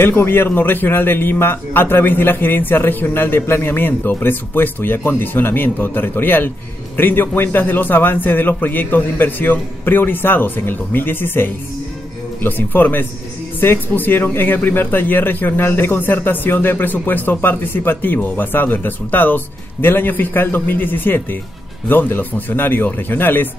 El gobierno regional de Lima, a través de la Gerencia Regional de Planeamiento, Presupuesto y Acondicionamiento Territorial, rindió cuentas de los avances de los proyectos de inversión priorizados en el 2016. Los informes se expusieron en el primer taller regional de concertación del presupuesto participativo basado en resultados del año fiscal 2017 donde los funcionarios regionales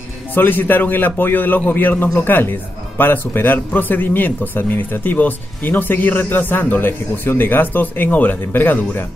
solicitaron el apoyo de los gobiernos locales para superar procedimientos administrativos y no seguir retrasando la ejecución de gastos en obras de envergadura.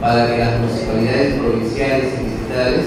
Para que las municipalidades provinciales y distritales,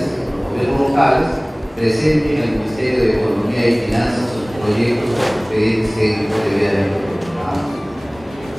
gobiernos locales, presenten al Ministerio de Economía y Finanzas sus proyectos de haber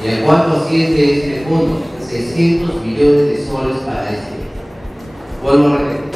¿Y en cuánto asciende este fondo? 600 millones de soles para este vuelvo a repetir,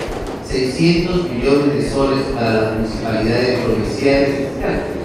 600 millones de soles para las municipalidades provinciales.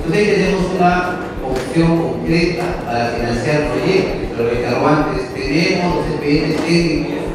Entonces tenemos una opción concreta para financiar proyectos, pero los interrogantes, tenemos los expedientes técnicos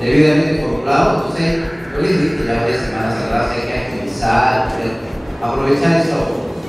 debidamente formulados, entonces yo les dije que ya varias semanas atrás hay que agilizar, aprovechar esa oportunidad.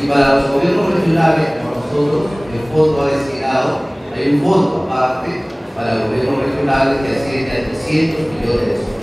Y para los gobiernos regionales, como nosotros, el fondo ha destinado, hay un fondo aparte para gobiernos regionales que asciende a 300 millones de soles.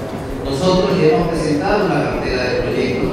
Nosotros ya hemos presentado una cartera de proyectos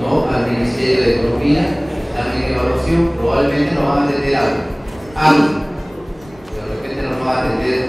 ¿no? al Ministerio de Economía, también en evaluación, probablemente nos van a atender algo, algo, de repente nos van a atender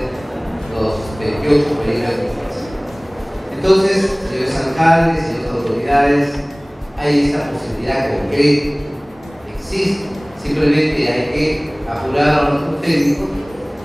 los 28 proyectos de Entonces, señores alcaldes, señores autoridades, hay esta posibilidad concreta, existe, simplemente hay que apurar a nuestros técnicos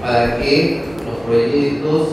para que proyectos,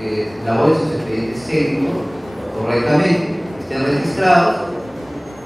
eh, labores o expedientes técnicos correctamente, estén registrados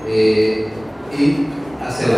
eh, y hacerlo.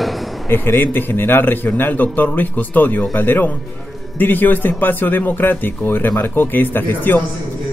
El gerente general regional, doctor Luis Custodio Calderón, dirigió este espacio democrático y remarcó que esta gestión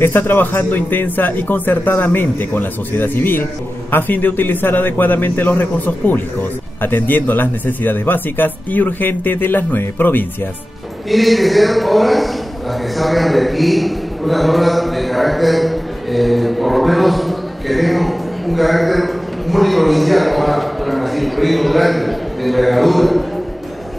está trabajando intensa y concertadamente con la sociedad civil a fin de utilizar adecuadamente los recursos públicos, atendiendo las necesidades básicas y urgentes de las nueve provincias. Tienen que ser obras las que salgan de aquí, unas obras de carácter, eh, por lo menos que tengan un carácter muy provincial, para decir, proyectos grandes, de envergadura.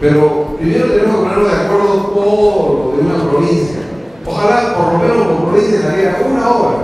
Pero primero tenemos que ponernos de acuerdo todo de una provincia. Ojalá por lo menos por provincia saliera una obra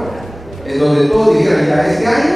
en donde todos dijeran, ya este año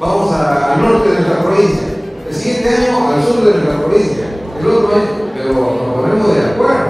vamos al norte de nuestra provincia, el siguiente año al sur de nuestra provincia, el otro año, pero nos ponemos de acuerdo.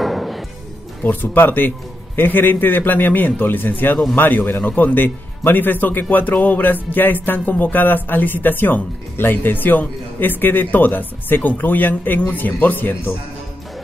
Por su parte, el gerente de planeamiento, licenciado Mario Verano Conde, manifestó que cuatro obras ya están convocadas a licitación. La intención es que de todas se concluyan en un 100%.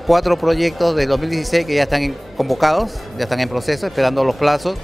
Cuatro proyectos de 2016 que ya están convocados, ya están en proceso, esperando los plazos.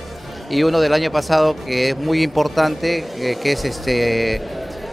Y uno del año pasado que es muy importante, eh, que es este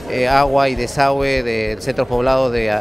eh, agua y desagüe del centro poblado de eh,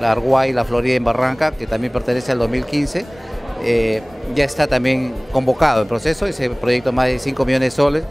la Arguay, la Florida en Barranca, que también pertenece al 2015 eh, ya está también convocado el proceso, ese proyecto más de 5 millones de soles,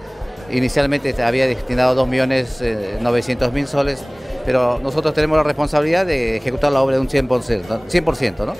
inicialmente había destinado 2 millones 900 eh, mil soles, pero nosotros tenemos la responsabilidad de ejecutar la obra de un 100%, 100% ¿no?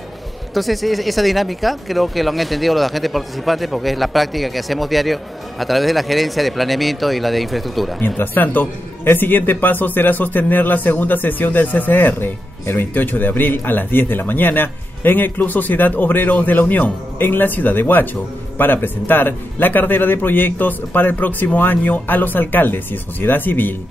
Entonces esa dinámica creo que lo han entendido los agentes participantes porque es la práctica que hacemos diario a través de la gerencia de planeamiento y la de infraestructura. Mientras tanto, el siguiente paso será sostener la segunda sesión del CCR el 28 de abril a las 10 de la mañana en el Club Sociedad Obreros de la Unión, en la ciudad de Huacho, para presentar la cartera de proyectos para el próximo año a los alcaldes y sociedad civil.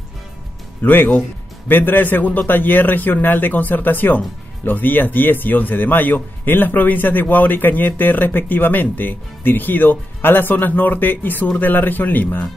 Luego, vendrá el segundo taller regional de concertación, los días 10 y 11 de mayo, en las provincias de Guaura y Cañete respectivamente, dirigido a las zonas norte y sur de la región Lima.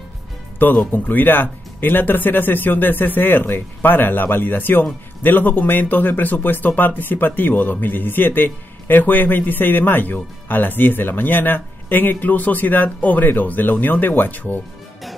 Todo concluirá en la tercera sesión del CCR para la validación de los documentos del presupuesto participativo 2017 el jueves 26 de mayo a las 10 de la mañana en el Club Sociedad Obreros de la Unión de Huacho.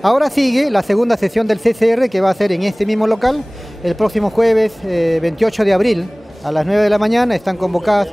Ahora sigue la segunda sesión del CCR que va a ser en este mismo local el próximo jueves 28 eh, de abril a las 9 de la mañana. Están convocadas,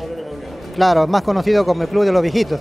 claro, más conocido como el Club de los Viejitos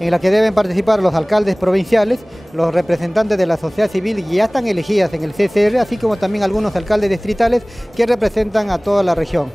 en la que deben participar los alcaldes provinciales, los representantes de la sociedad civil ya están elegidas en el CCR, así como también algunos alcaldes distritales que representan a toda la región.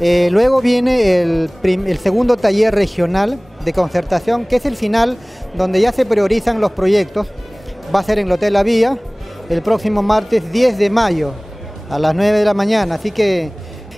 Eh, luego viene el, el, segundo taller regional de concertación, que es el final donde ya se priorizan los proyectos. Va a ser en el Hotel La Vía el próximo martes 10 de mayo a las 9 de la mañana. Así que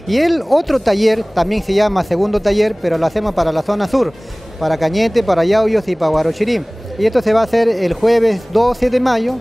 Y el otro taller también se llama segundo taller, pero lo hacemos para la zona sur, para Cañete, para Yauyos y para Guarochirí. Y esto se va a hacer el jueves 12 de mayo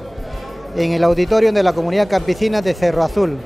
en el auditorio de la comunidad campesina de Cerro Azul.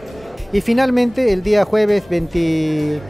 Y finalmente el día jueves 26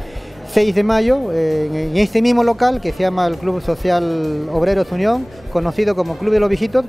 de mayo, en este mismo local que se llama el Club Social Obreros Unión, conocido como Club de los Viejitos,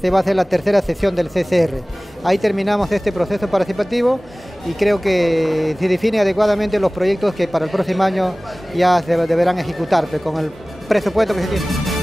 se va a hacer la tercera sesión del CCR. Ahí terminamos este proceso participativo y creo que se define adecuadamente los proyectos que para el próximo año ya se deberán ejecutar pues, con el presupuesto que se tiene.